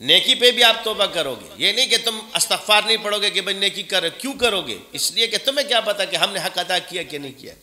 नेकी पे भी आप तोबा करोगे। ये नहीं कि तुम अस्तफार नहीं पढ़ोगे कि भाई नेकी कर, क्यों करोगे? इसलिए कि तुम्हें क्या पता कि हमने हक अदा किया कि नहीं किया?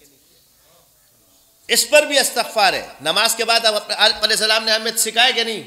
इस पर भी अस्तफार है। नमाज़ के बाद सलाम ने हमें सिखाया कि नहीं?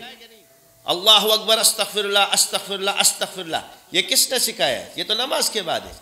अल्लाह अकबर अस्तफिरल्ला अस्तफिरल्ला अस्तफिरल्ला ये किसने सिखाया? है ये तो नमाज़ के बाद है।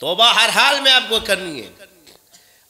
तोबा हर हाल में आपको करनी है।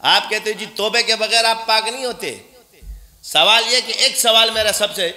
आप कहते जी, तोबे के बगैर आप पाक नहीं होते। सवाल यह कि एक सवाल मेरा सबसे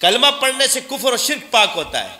कलमा पढ़ने से कुफर और शिरक पाक होता है।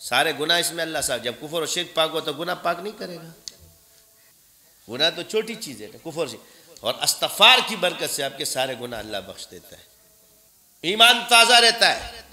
सारे गुना इसमें अल्लाह साहब, जब कुफर और शिरक पाक हो तो गुना पाक नहीं करेगा। गुना तो छोटी चीज़ है, कुफर से और अस्तफार की बरकत से आपके सारे गुना अल्लाह बख्श देता है। ईमान ताज़ा रहता है।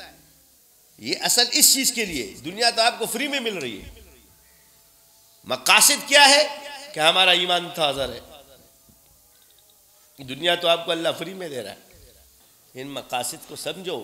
ये असल इस चीज़ के लिए, दुनिया तो आपको फ्री में मिल रही है। मकासद क्या है? कि हमारा ईमान ताज़ा रहे। दुनिया तो आपको अल्लाह फ्री में दे रहा है। इन मकासद को समझो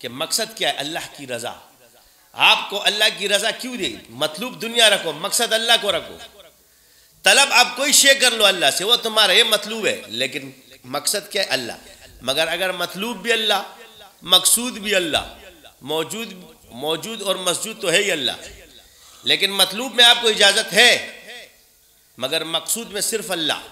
कि मकसद क्या है? अल्लाह की रज़ा। आपको अल्लाह की रज़ा क्यों दे? मतलूब दुनिया रखो, मकसद अल्लाह को रखो। तलब आप कोई शे कर लो अल्लाह से, वो तुम्हारा ये मतलूब है, लेकिन मकसद क्या है? अल्लाह। मगर अगर मतलूब भी अल्लाह, मकसूद भी अल्लाह, मौजूद मौजूद और मसजूद तो है ही अल्लाह। लेकिन मतलूब में आपको इजाज़त है, मगर मकसूद में सिर्फ़ अल्लाह,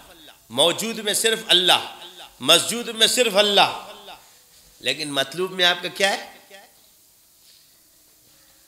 मौजूद में सिर्फ़ अल्लाह, मस्जूद में सिर्फ़ अल्लाह। लेकिन मतलूब में आपका क्या है?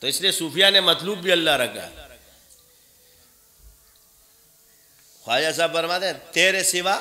तो इसलिए सूफिया ने मतलूब भी अल्लाह रखा। ख्वाजा साहब बरमाते तेरे सिवा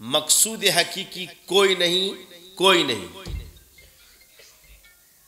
मकसूद हकीकी कोई नहीं कोई नहीं।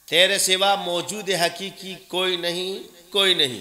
तेरे सिवा मौजूद हकीकी कोई नहीं कोई नहीं।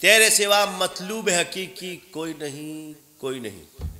तेरे सिवा मतलूब हकीकी कोई नहीं कोई नहीं।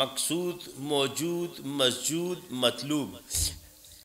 मकसूद मौजूद मसजूद मतलूब।